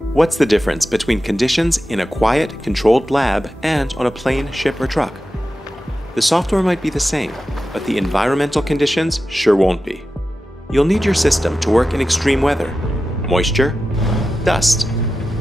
What's the difference between conditions in a quiet, controlled lab and on a plane, ship, or truck? The software might be the same, but the environmental conditions sure won't be. You'll need your system to work in extreme weather, moisture, dust,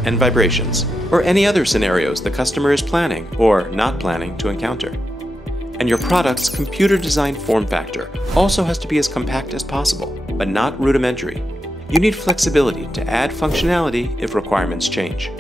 and vibrations, or any other scenarios the customer is planning or not planning to encounter. And your product's computer designed form factor also has to be as compact as possible, but not rudimentary. You need flexibility to add functionality if requirements change.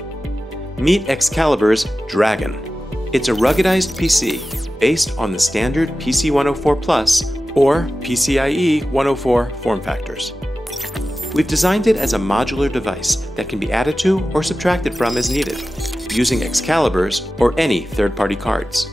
Meet Excalibur's Dragon. It's a ruggedized PC based on the standard PC 104 Plus or PCIe 104 form factors. We've designed it as a modular device that can be added to or subtracted from as needed, using Excaliburs or any third-party cards.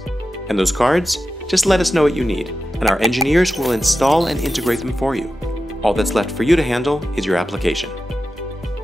And those cards? Just let us know what you need, and our engineers will install and integrate them for you. All that's left for you to handle is your application.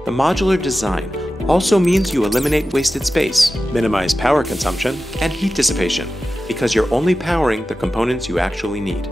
The modular design also means you eliminate wasted space, minimize power consumption, and heat dissipation, because you're only powering the components you actually need.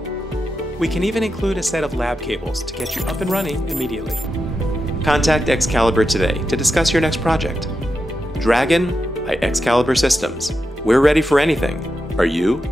We can even include a set of lab cables to get you up and running immediately. Contact Excalibur today to discuss your next project. Dragon by Excalibur Systems. We're ready for anything. Are you?